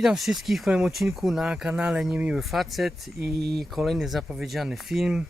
Witam wszystkich w kolejnym odcinku na kanale Niemiły Facet i kolejny zapowiedziany film.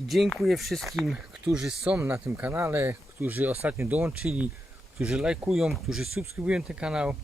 Dziękuję wszystkim, którzy są na tym kanale, którzy ostatnio dołączyli, którzy lajkują, którzy subskrybują ten kanał,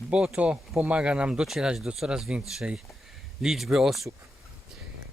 bo to pomaga nam docierać do coraz większej liczby osób.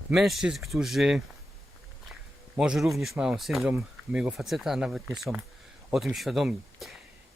Mężczyzn, którzy może również mają syndrom mojego faceta, a nawet nie są o tym świadomi.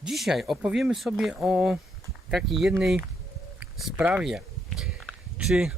Dzisiaj opowiemy sobie o takiej jednej sprawie. Czy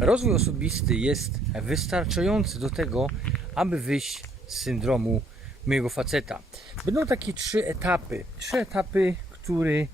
rozwój osobisty jest wystarczający do tego, aby wyjść z syndromu mojego faceta? Będą takie trzy etapy. Trzy etapy, który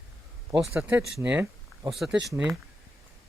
ostateczny, ostateczny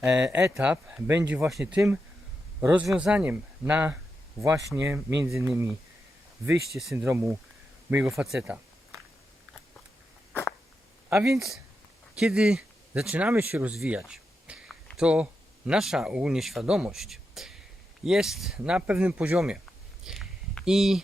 e, etap będzie właśnie tym rozwiązaniem na właśnie między innymi wyjście z syndromu mojego faceta. A więc, kiedy zaczynamy się rozwijać, to nasza ogólnie świadomość jest na pewnym poziomie. I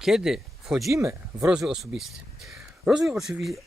kiedy wchodzimy w rozwój osobisty, rozwój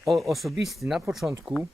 osobisty na początku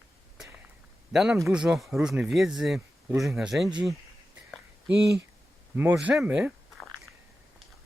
da nam dużo różnej wiedzy, różnych narzędzi i możemy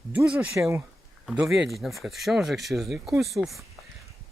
dużo się dowiedzieć, na przykład książek czy różnych kursów,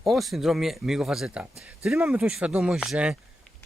o syndromie mojego faceta. Wtedy mamy tą świadomość, że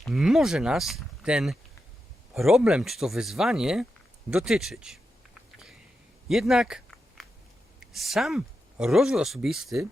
może nas ten problem czy to wyzwanie dotyczyć. Jednak sam rozwój osobisty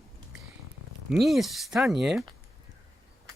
nie jest w stanie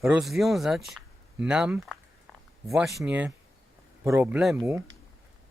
rozwiązać nam właśnie problemu,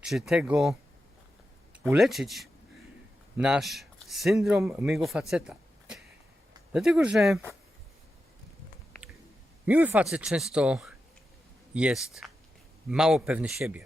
czy tego uleczyć nasz syndrom mojego faceta. Dlatego, że miły facet często jest mało pewny siebie.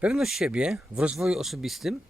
Pewność siebie w rozwoju osobistym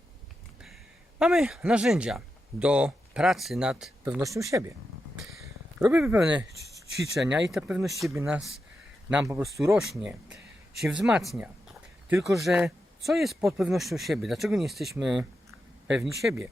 mamy narzędzia do pracy nad pewnością siebie. Robimy pewne ćwiczenia i ta pewność siebie nas, nam po prostu rośnie, się wzmacnia. Tylko, że co jest pod pewnością siebie? Dlaczego nie jesteśmy pewni siebie?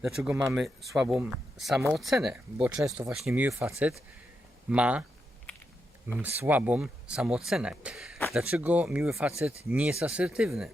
Dlaczego mamy słabą samoocenę, bo często właśnie miły facet ma mm, słabą samoocenę. Dlaczego miły facet nie jest asertywny?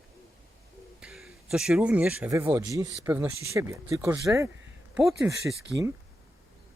Co się również wywodzi z pewności siebie. Tylko, że po tym wszystkim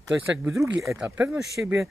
to jest jakby drugi etap. Pewność siebie,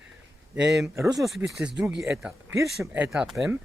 rozwój osobisty jest drugi etap. Pierwszym etapem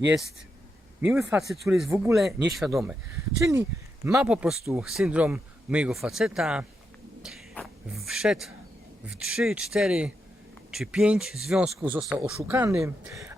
jest miły facet, który jest w ogóle nieświadomy. Czyli ma po prostu syndrom mojego faceta, wszedł w 3, 4 czy 5 związków, został oszukany,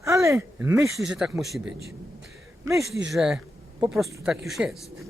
ale myśli, że tak musi być. Myśli, że po prostu tak już jest.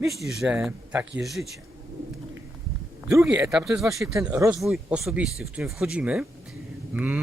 Myśli, że tak jest życie. Drugi etap to jest właśnie ten rozwój osobisty, w którym wchodzimy.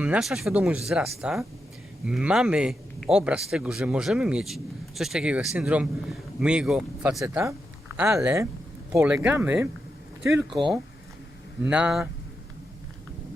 Nasza świadomość wzrasta, mamy obraz tego, że możemy mieć coś takiego jak syndrom mojego faceta, ale polegamy tylko na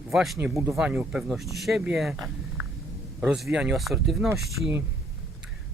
właśnie budowaniu pewności siebie, rozwijaniu asertywności,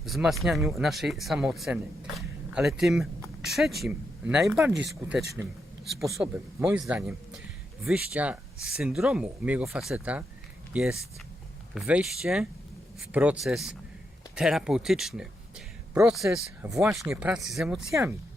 wzmacnianiu naszej samooceny. Ale tym trzecim, najbardziej skutecznym sposobem, moim zdaniem, wyjścia z syndromu mojego faceta jest wejście w proces terapeutyczny. Proces właśnie pracy z emocjami.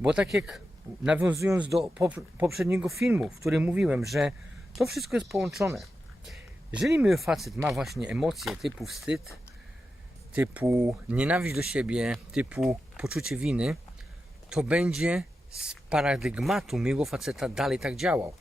Bo tak jak nawiązując do pop- poprzedniego filmu, w którym mówiłem, że to wszystko jest połączone. Jeżeli miły facet ma właśnie emocje typu wstyd, typu nienawiść do siebie, typu poczucie winy, to będzie z paradygmatu miłego faceta dalej tak działał.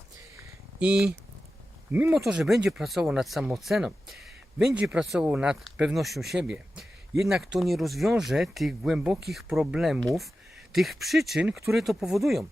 I mimo to, że będzie pracował nad samooceną, będzie pracował nad pewnością siebie, jednak to nie rozwiąże tych głębokich problemów, tych przyczyn, które to powodują.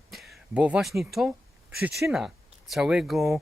Bo właśnie to przyczyna całego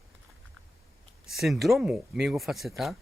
syndromu mojego faceta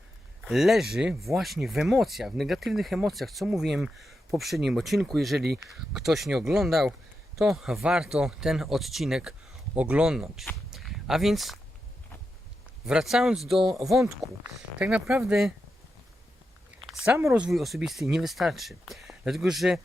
leży właśnie w emocjach, w negatywnych emocjach, co mówiłem w poprzednim odcinku. Jeżeli ktoś nie oglądał, to warto ten odcinek oglądnąć. A więc wracając do wątku, tak naprawdę sam rozwój osobisty nie wystarczy. Dlatego, że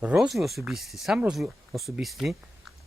rozwój osobisty, sam rozwój osobisty,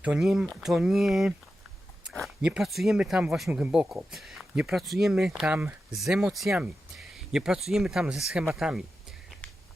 to nie, to nie, nie pracujemy tam właśnie głęboko. Nie pracujemy tam z emocjami. Nie pracujemy tam ze schematami.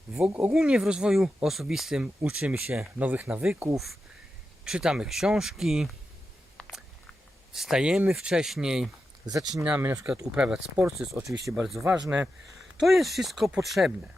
W, ogólnie w rozwoju osobistym uczymy się nowych nawyków, czytamy książki, wstajemy wcześniej, zaczynamy na przykład uprawiać sport, co jest oczywiście bardzo ważne. To jest wszystko potrzebne,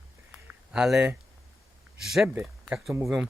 ale żeby, jak to mówią,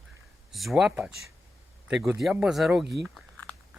złapać tego diabła za rogi,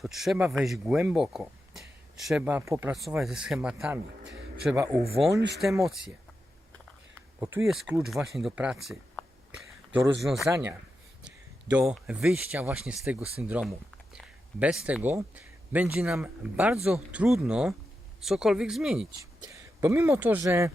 to trzeba wejść głęboko. Trzeba popracować ze schematami. Trzeba uwolnić te emocje. Bo tu jest klucz właśnie do pracy, do rozwiązania, do wyjścia właśnie z tego syndromu. Bez tego będzie nam bardzo trudno cokolwiek zmienić. Pomimo to, że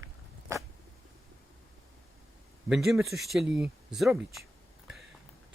będziemy coś chcieli zrobić,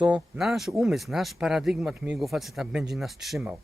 to nasz umysł, nasz paradygmat miłego faceta będzie nas trzymał.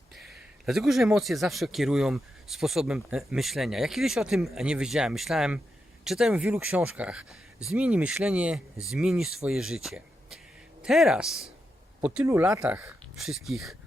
Dlatego, że emocje zawsze kierują sposobem e, myślenia. Ja kiedyś o tym nie wiedziałem. Myślałem, czytałem w wielu książkach. Zmieni myślenie, zmieni swoje życie. Teraz, po tylu latach wszystkich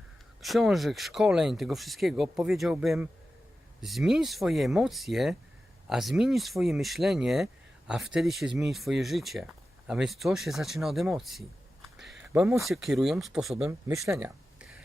książek, szkoleń, tego wszystkiego, powiedziałbym, zmień swoje emocje, a zmieni swoje myślenie, a wtedy się zmieni Twoje życie. A więc to się zaczyna od emocji. Bo emocje kierują sposobem myślenia.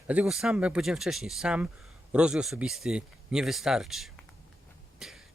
Dlatego sam, jak powiedziałem wcześniej, sam rozwój osobisty nie wystarczy.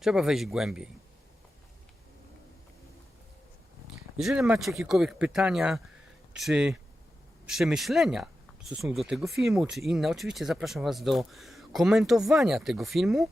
Trzeba wejść głębiej. Jeżeli macie jakiekolwiek pytania czy przemyślenia w stosunku do tego filmu, czy inne, oczywiście zapraszam Was do komentowania tego filmu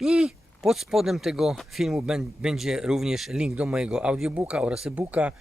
i pod spodem tego filmu bę- będzie również link do mojego audiobooka oraz e-booka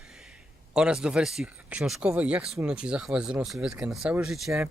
oraz do wersji książkowej Jak schudnąć i zachować zdrową sylwetkę na całe życie.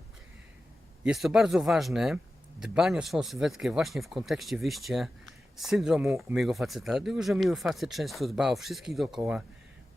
Jest to bardzo ważne, dbanie o swoją sylwetkę właśnie w kontekście wyjścia z syndromu miłego faceta. Dlatego, że miły facet często dba o wszystkich dookoła,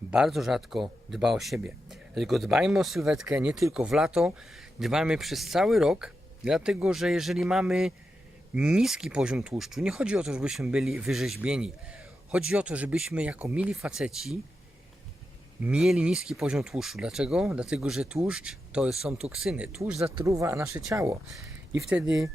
bardzo rzadko dba o siebie. Dlatego dbajmy o sylwetkę nie tylko w lato, dbajmy przez cały rok, dlatego, że jeżeli mamy niski poziom tłuszczu, nie chodzi o to, żebyśmy byli wyrzeźbieni. Chodzi o to, żebyśmy jako mili faceci mieli niski poziom tłuszczu. Dlaczego? Dlatego, że tłuszcz to są toksyny. Tłuszcz zatruwa nasze ciało i wtedy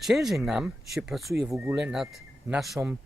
ciężej nam się pracuje w ogóle nad naszą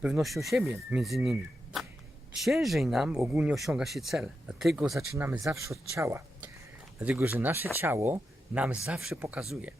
pewnością siebie, między innymi. Ciężej nam ogólnie osiąga się cel. Dlatego zaczynamy zawsze od ciała. Dlatego, że nasze ciało nam zawsze pokazuje.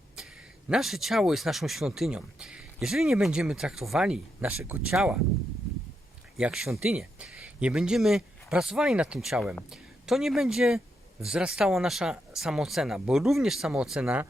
Nasze ciało jest naszą świątynią. Jeżeli nie będziemy traktowali naszego ciała jak świątynię, nie będziemy pracowali nad tym ciałem, to nie będzie wzrastała nasza samoocena, bo również samoocena,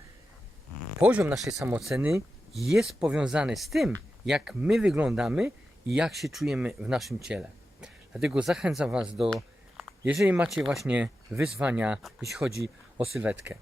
poziom naszej samooceny jest powiązany z tym, jak my wyglądamy i jak się czujemy w naszym ciele. Dlatego zachęcam Was do, jeżeli macie właśnie wyzwania, jeśli chodzi o sylwetkę.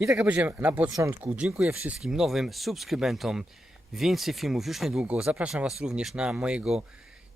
I tak jak powiedziałem na początku, dziękuję wszystkim nowym subskrybentom. Więcej filmów już niedługo. Zapraszam Was również na mojego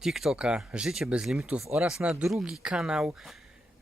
TikToka Życie bez limitów oraz na drugi kanał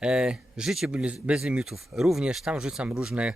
e, Życie bez- limitów. Również tam rzucam różne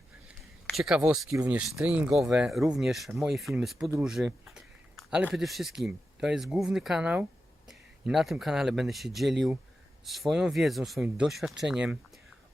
ciekawostki, również treningowe, również moje filmy z podróży. Ale przede wszystkim to jest główny kanał i na tym kanale będę się dzielił swoją wiedzą, swoim doświadczeniem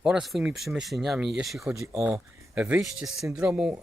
oraz swoimi przemyśleniami, jeśli chodzi o wyjście z syndromu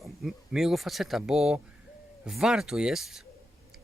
miłego faceta, bo warto jest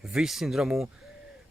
wyjść z syndromu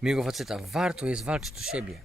miłego faceta. Warto jest walczyć o siebie,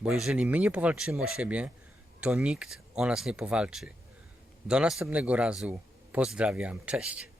bo jeżeli my nie powalczymy o siebie, to nikt o nas nie powalczy. Do następnego razu. Pozdrawiam. Cześć.